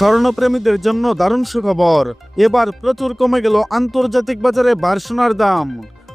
স্বর্ণপ্রেমীদের জন্য দারুণ সুখবর। এবার প্রচুর কমে গেল আন্তর্জাতিক বাজারে বার সোনার দাম।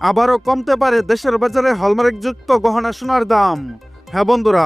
আবারও কমতে পারে দেশের বাজারে হলমার্কযুক্ত গহনা সোনার দাম। হ্যাঁ বন্ধুরা,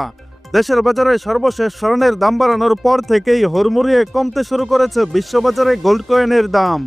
দেশের বাজারে সর্বশেষ স্বর্ণের দাম বাড়ানোর পর থেকেই হুড়মুড়িয়ে কমতে শুরু করেছে বিশ্ববাজারে গোল্ড কয়েনের দাম।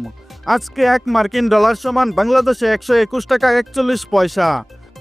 আজকে এক মার্কিন ডলার সমান বাংলাদেশে একশো একুশ টাকা একচল্লিশ পয়সা।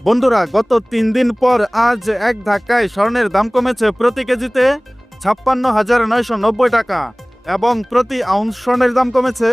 বন্ধুরা, গত তিন দিন পর আজ এক ধাক্কায় স্বর্ণের দাম কমেছে প্রতি কেজিতে ছাপ্পান্ন হাজার নয়শো নব্বই টাকা। এবং প্রতি আউন্স স্বর্ণের দাম কমেছে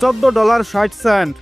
চোদ্দ ডলার ষাট সেন্ট,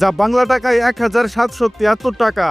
যা বাংলা টাকায় এক হাজার সাতশো তিয়াত্তর টাকা।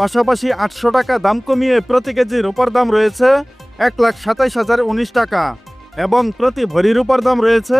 পাশাপাশি আটশো টাকা দাম কমিয়ে প্রতি কেজি রূপার দাম রয়েছে এক লাখ সাতাইশ হাজার উনিশ টাকা এবং প্রতি ভরি রূপার দাম রয়েছে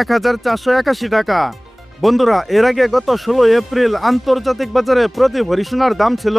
এক হাজার চারশো একাশি টাকা। বন্ধুরা, এর আগে গত ষোলো এপ্রিল আন্তর্জাতিক বাজারে প্রতি ভরি সোনার দাম ছিল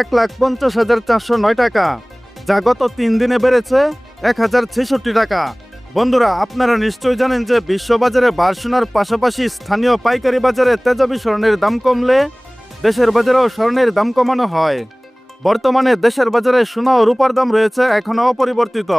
এক লাখ পঞ্চাশ হাজার চারশো নয় টাকা, যা গত তিন দিনে বেড়েছে এক হাজার ছেষট্টি টাকা। বন্ধুরা, আপনারা নিশ্চয়ই জানেন যে বিশ্ববাজারে বার সোনার পাশাপাশি স্থানীয় পাইকারি বাজারে তেজাবি স্বর্ণের দাম কমলে দেশের বাজারেও স্বর্ণের দাম কমানো হয়। বর্তমানে দেশের বাজারে সোনা ও রূপার দাম রয়েছে এখনও অপরিবর্তিত।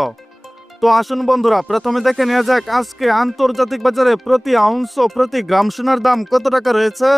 তো আসুন বন্ধুরা, প্রথমে দেখে নেওয়া যাক আজকে আন্তর্জাতিক বাজারে প্রতি আউন্স প্রতি গ্রাম সোনার দাম কত টাকা রয়েছে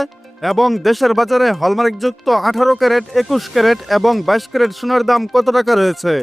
এবং দেশের বাজারে হলমার্কযুক্ত আঠারো ক্যারেট, একুশ ক্যারেট এবং বাইশ ক্যারেট সোনার দাম কত টাকা রয়েছে।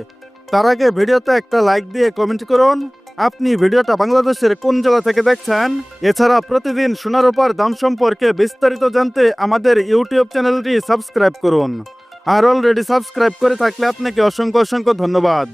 তার আগে ভিডিওতে একটা লাইক দিয়ে কমেন্ট করুন। আপনি ভিডিওটা বাংলাদেশের কোন জেলা থেকে দেখছেন? এছাড়া প্রতিদিন সোনার উপর দাম সম্পর্কে বিস্তারিত জানতে আমাদের ইউটিউব চ্যানেলটি সাবস্ক্রাইব করুন। আর অলরেডি সাবস্ক্রাইব করে থাকলে আপনাকে অসংখ্য অসংখ্য ধন্যবাদ।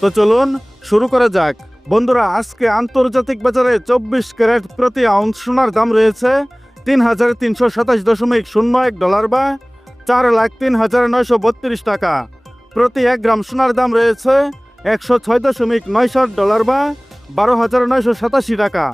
তো চলুন, শুরু করা যাক। বন্ধুরা, আজকে আন্তর্জাতিক বাজারে চব্বিশ ক্যারেট প্রতি আউন্স সোনার দাম রয়েছে তিন হাজার তিনশো সাতাশ দশমিক শূন্য এক ডলার বা চার লাখ তিন হাজার নয়শো বত্রিশ টাকা। প্রতি এক গ্রাম সোনার দাম রয়েছে একশো ছয় দশমিক নয় সাত ডলার বা বারো হাজার নয়শো সাতাশি টাকা।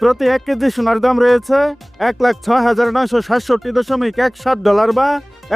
প্রতি এক কেজি সোনার দাম রয়েছে এক লাখ ছয় হাজার নয়শো সাতষট্টি দশমিক এক সাত ডলার বা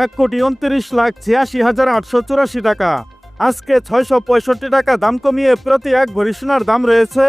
এক কোটি উনত্রিশ লাখ ছিয়াশি হাজার আটশো চুরাশি টাকা। আজকে ছয়শো পঁয়ষট্টি টাকা দাম কমিয়ে প্রতি এক ভরি সোনার দাম রয়েছে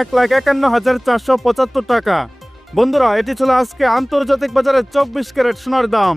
এক লাখ একান্ন হাজার চারশো পঁচাত্তর টাকা। বন্ধুরা, এটি ছিল আজকে আন্তর্জাতিক বাজারে চব্বিশ ক্যারেট সোনার দাম।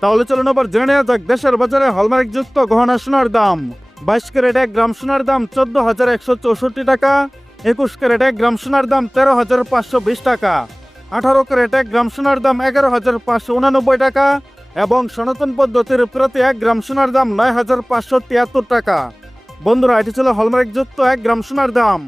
তাহলে চলুন আবার জেনে নেওয়া যাক, দেশের বাজারে হলমার্কযুক্ত গহনা সোনার দাম। বাইশ ক্যারেট এক গ্রাম সোনার দাম চোদ্দ হাজার একশো চৌষট্টি টাকা একুশ ক্যারেট গ্রাম সোনার দাম তেরো হাজার পাঁচশো বিশ টাকা। আঠারো ক্যারেট গ্রাম সোনার দাম এগারো হাজার পাঁচশো উনানব্বই টাকা এবং সনাতন পদ্ধতির প্রতি এক গ্রাম সোনার দাম নয় হাজার পাঁচশো তিয়াত্তর টাকা। বন্ধুরা, এটি ছিল হলমার্কযুক্ত এক গ্রাম সোনার দাম।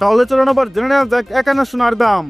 তাহলে চলুন আবার জেনে নেওয়া যাক একানা সোনার দাম।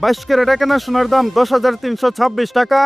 বাইশ ক্যারেট একানা সোনার দাম দশ হাজার তিনশো ছাব্বিশ টাকা,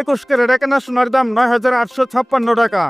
একুশ ক্যারেট একানা সোনার দাম নয় হাজার আটশো ছাপ্পান্ন টাকা।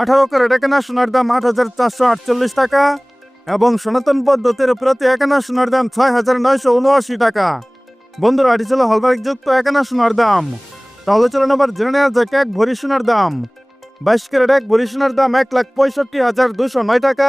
আঠারো ক্যারেট একানা সোনার দাম আট হাজার চারশো আটচল্লিশ টাকা এবং সনাতন পদ্ধতির প্রতি একানা সোনার দাম ছয় হাজার নয়শো উনআশি টাকা। বন্ধুরা, এটি ছিল হলমার্কযুক্ত একানা সোনার দাম তাহলে চলুন আবার জেনে নেওয়া যাক এক ভরি সোনার দাম। বাইশ ক্যারেট এক ভরি সোনার দাম এক লাখ পঁয়ষট্টি হাজার দুশো নয় টাকা।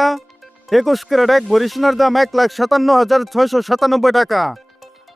একুশ ক্যারেট এক ভরি সোনার দাম এক লাখ সাতান্ন হাজার ছয়শো সাতানব্বই টাকা।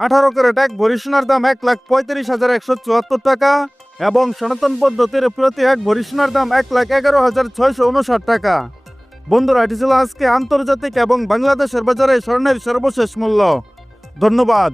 আঠারো ক্যারেট এক ভরি সোনার দাম এক লাখ পঁয়ত্রিশ হাজার একশো চুয়াত্তর টাকা এবং সনাতন পদ্ধতির প্রতি এক ভরি সোনার দাম এক লাখ এগারো হাজার ছয়শো উনষাট টাকা। বন্ধুরা এটি ছিল আজকে আন্তর্জাতিক এবং বাংলাদেশের বাজারে স্বর্ণের সর্বশেষ মূল্য। ধন্যবাদ।